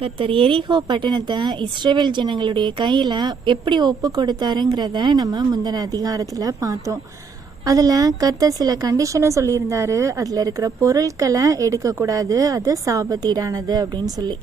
கர்த்தர் எரிகோ பட்டணத்தை இஸ்ரேவேல் ஜனங்களுடைய கையில் எப்படி ஒப்பு கொடுத்தாருங்கிறத நம்ம முந்தின அதிகாரத்தில் பார்த்தோம். அதில் கர்த்தர் சில கண்டிஷனும் சொல்லியிருந்தாரு. அதில் இருக்கிற பொருட்களை எடுக்கக்கூடாது அது சாபத்தீடானது அப்படின்னு சொல்லி.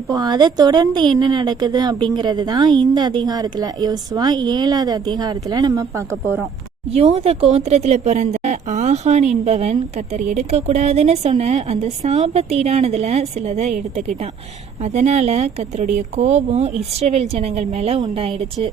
இப்போ அதை தொடர்ந்து என்ன நடக்குது அப்படிங்கிறது தான் இந்த அதிகாரத்தில் யோசுவா ஏழாவது அதிகாரத்தில் நம்ம பார்க்க போகிறோம் யோத கோத்திரத்தில் பிறந்த ஆகான் என்பவன் கத்தர் எடுக்கக்கூடாதுன்னு சொன்ன அந்த சாபத்தீடானதில் சிலதை எடுத்துக்கிட்டான். அதனால் கத்தருடைய கோபம் இஸ்ரவேல் ஜனங்கள் மேலே உண்டாயிடுச்சு.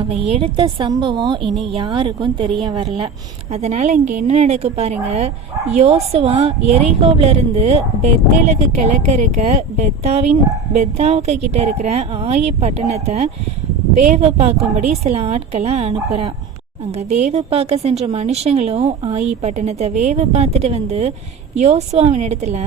அவன் எடுத்த சம்பவம் இனி யாருக்கும் தெரிய வரல. அதனால் இங்கே என்ன நடக்கு பாருங்க? யோசுவா எரிகோவிலிருந்து பெத்தேலுக்கு கிழக்க இருக்க பெத்தாவின் பெத்தாவுக்கு கிட்ட இருக்கிற ஆயி பட்டணத்தை வேவ பார்க்கும்படி சில ஆட்களை அனுப்புகிறான் அங்கே வேவு பார்க்க சென்ற மனுஷங்களும் ஆயி பட்டணத்தை வேவு பார்த்துட்டு வந்து யோசுவாவின் இடத்துல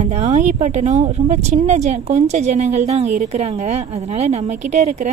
அந்த ஆயி பட்டணம் ரொம்ப சின்ன ஜ கொஞ்சம் ஜனங்கள் தான் அங்கே இருக்கிறாங்க. அதனால் நம்மக்கிட்ட இருக்கிற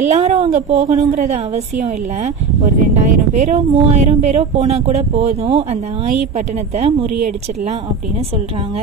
எல்லாரும் அங்கே போகணுங்கிறது அவசியம் இல்லை. ஒரு ரெண்டாயிரம் பேரோ மூவாயிரம் பேரோ போனால் கூட போதும். அந்த ஆயி பட்டணத்தை முறியடிச்சிடலாம் அப்படின்னு சொல்கிறாங்க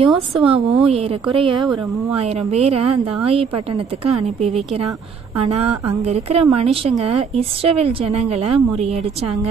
யோசுவாவும் ஏறக்குறைய ஒரு மூவாயிரம் பேரை அந்த ஆயி பட்டணத்துக்கு அனுப்பி வைக்கிறான். ஆனால் அங்கே இருக்கிற மனுஷங்க இஸ்ரவேல் ஜனங்களை முறியடிச்சாங்க.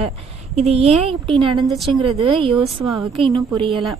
இது ஏன் இப்படி நடந்துச்சுங்கிறது யோசுவாவுக்கு இன்னும் புரியலை.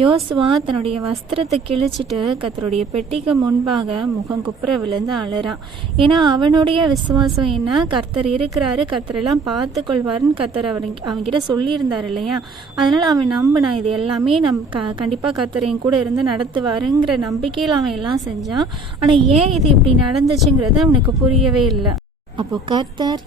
யோசுவா தன்னுடைய வஸ்திரத்தை கிழிச்சிட்டு கத்தருடைய பெட்டிக்கு முன்பாக முகம் குப்புற விழுந்து அழுறான் ஏன்னா அவனுடைய விசுவாசம் என்ன? கர்த்தர் இருக்கிறாரு கர்த்தரெல்லாம் பார்த்து கொள்வாருன்னு கர்த்தர் அவர் அவன்கிட்ட சொல்லியிருந்தார் இல்லையா? அதனால் அவன் நம்பினான் இது எல்லாமே நம் க கண்டிப்பாக கர்த்தர் என் கூட இருந்து நடத்துவாருங்கிற நம்பிக்கையில் அவன் எல்லாம் செஞ்சான். ஆனால் ஏன் இது இப்படி நடந்துச்சுங்கிறது அவனுக்கு புரியவே இல்லை. அப்போ கர்த்தர்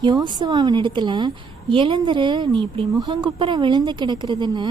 யோசுவாவின் இடத்துல எழுந்துரு நீ இப்படி முகங்குப்புற விழுந்து கிடக்கிறதுன்னு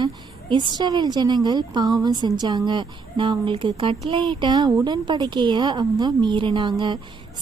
இஸ்ரவேல் ஜனங்கள் பாவம் செஞ்சாங்க. நான் அவங்களுக்கு கட்டளையிட்ட உடன்படிக்கையை அவங்க மீறினாங்க.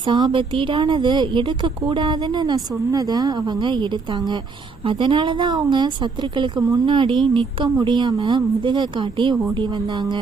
சாபத்தீடானது எடுக்கக்கூடாதுன்னு நான் சொன்னதை அவங்க எடுத்தாங்க. அதனால தான் அவங்க சத்துருக்களுக்கு முன்னாடி நிற்க முடியாமல் முதுக காட்டி ஓடி வந்தாங்க.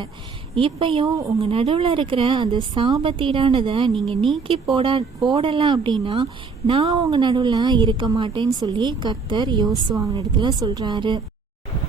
இப்பயும் உங்கள் நடுவில் இருக்கிற அந்த சாபத்தீடானதை நீங்கள் நீக்கி போடா போடலாம் அப்படின்னா நான் உங்கள் நடுவில் இருக்க மாட்டேன்னு சொல்லி கர்த்தர் யோசுவாங்க இடத்துல சொல்கிறாரு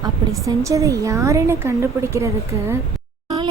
அப்படி செஞ்சது யாருன்னு கண்டுபிடிக்கிறதுக்கு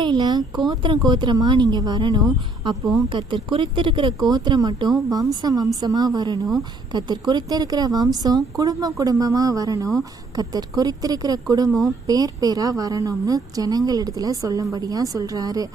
காலையில் கோத்திரம் கோத்திரமாக நீங்கள் வரணும். அப்போ கத்தர் குறித்திருக்கிற கோத்திரம் மட்டும் வம்சம் வம்சமாக வரணும். கத்தர் குறித்திருக்கிற வம்சம் குடும்பம் குடும்பமாக வரணும். கத்தர் குறித்திருக்கிற குடும்பம் பேர் பேராக வரணும்னு ஜனங்களிடத்தில் சொல்லும்படியாக சொல்கிறாரு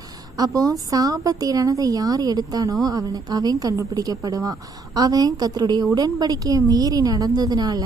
அப்போ சாபத்தீடானதை யார் எடுத்தானோ அவனு அவன் கண்டுபிடிக்கப்படுவான். அவன் கத்தருடைய உடன்படிக்கையை மீறி நடந்ததுனால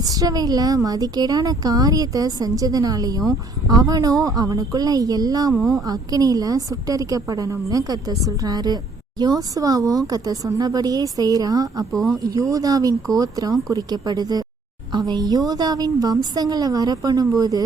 இஸ்ரவேலில் மதிக்கேடான காரியத்தை செஞ்சதுனாலையும் அவனோ அவனுக்குள்ள எல்லாமும் அக்கினியில் சுட்டரிக்கப்படணும்னு கத்த சொல்கிறாரு யோசுவாவும் கத்த சொன்னபடியே செய்கிறான் அப்போ யூதாவின் கோத்திரம் குறிக்கப்படுது. அவன் யூதாவின் வம்சங்களை வர பண்ணும்போது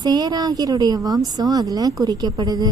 சேராகியருடைய வம்சம் அதில் குறிக்கப்படுது.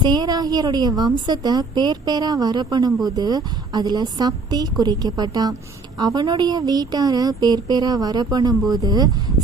சேராகியருடைய வம்சத்தை பேர் பேராக வர பண்ணும்போது அதில் சப்தி குறிக்கப்பட்டான். அவனுடைய வீட்டார பேர் பேராக வர பண்ணும்போது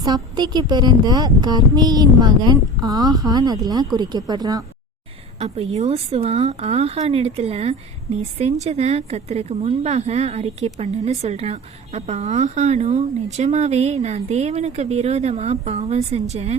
சப்திக்கு பிறந்த கர்மியின் மகன் ஆஹான் அதில் குறிக்கப்படுறான். அப்போ யோசுவா ஆகான் இடத்துல நீ செஞ்சதை கத்தருக்கு முன்பாக அறிக்கை பண்ணுன்னு சொல்கிறான் அப்போ ஆகானும் நிஜமாவே நான் தேவனுக்கு விரோதமாக பாவம் செஞ்சேன்.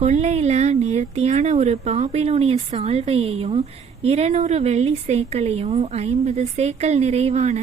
கொள்ளையில் நேர்த்தியான ஒரு பாபிலோனிய சால்வையையும் இருநூறு வெள்ளி சேக்கலையும் ஐம்பது சேக்கல் நிறைவான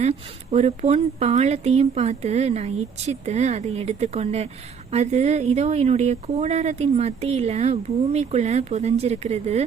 ஒரு பொன் பாலத்தையும் பார்த்து நான் இச்சித்து அதை எடுத்துக்கொண்டேன். அது இதோ என்னுடைய கூடாரத்தின் மத்தியில் பூமிக்குள்ளே புதஞ்சிருக்கிறது.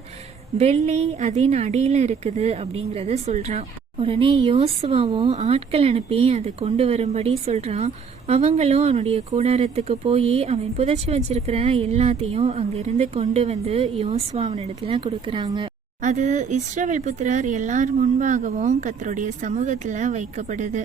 வெள்ளி அதன் அடியில் இருக்குது அப்படிங்கிறத சொல்கிறான் உடனே யோசுவாவும் ஆட்கள் அனுப்பி அதை கொண்டு வரும்படி சொல்கிறான் அவங்களும் அவனுடைய கூடாரத்துக்கு போய் அவன் புதைச்சி வச்சிருக்கிற எல்லாத்தையும் அங்கிருந்து கொண்டு வந்து யோசுவாவினிடத்துல கொடுக்குறாங்க. அது இஸ்ரவேல் புத்திரர் எல்லார் முன்பாகவும் கத்தருடைய சமூகத்தில் வைக்கப்படுது.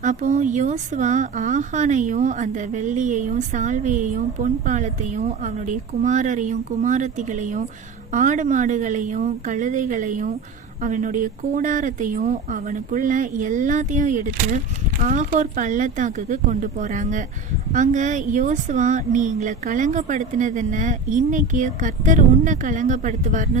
அப்போ யோசுவா ஆஹானையும் அந்த வெள்ளியையும் சால்வையையும் பொன் பாலத்தையும் அவனுடைய குமாரரையும் குமாரத்திகளையும் ஆடு மாடுகளையும் கழுதைகளையும் அவனுடைய கூடாரத்தையும் அவனுக்குள்ள எல்லாத்தையும் எடுத்து ஆகோர் பள்ளத்தாக்குக்கு கொண்டு போகிறாங்க அங்கே யோசுவா நீ எங்களை கலங்கப்படுத்தினதுன்ன? இன்னைக்கு கர்த்தர் உன்னை கலங்கப்படுத்துவார்னு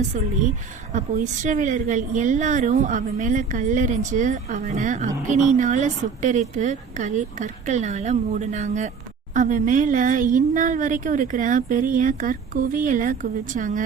சொல்லி அப்போ இஸ்ரவேலர்கள் எல்லாரும் அவன் மேலே கல்லெறிஞ்சு அவனை அக்கினினால சுட்டரித்து கல் கற்கள்னால மூடினாங்க. அவன் மேலே இந்நாள் வரைக்கும் இருக்கிற பெரிய கற்குவியலை குவிச்சாங்க.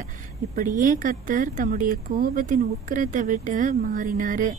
இப்படியே கர்த்தர் தம்முடைய கோபத்தின் உக்கிரத்தை விட்டு மாறினாரு.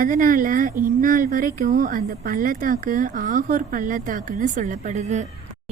அதனால இந்நாள் வரைக்கும் அந்த பள்ளத்தாக்கு ஆகோர் பள்ளத்தாக்குன்னு சொல்லப்படுது.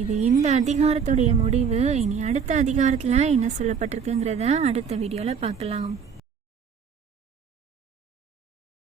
இது இந்த அதிகாரத்துடைய முடிவு. இனி அடுத்த அதிகாரத்தில் என்ன சொல்லப்பட்டிருக்குங்கிறத அடுத்த வீடியோவில் பார்க்கலாம்.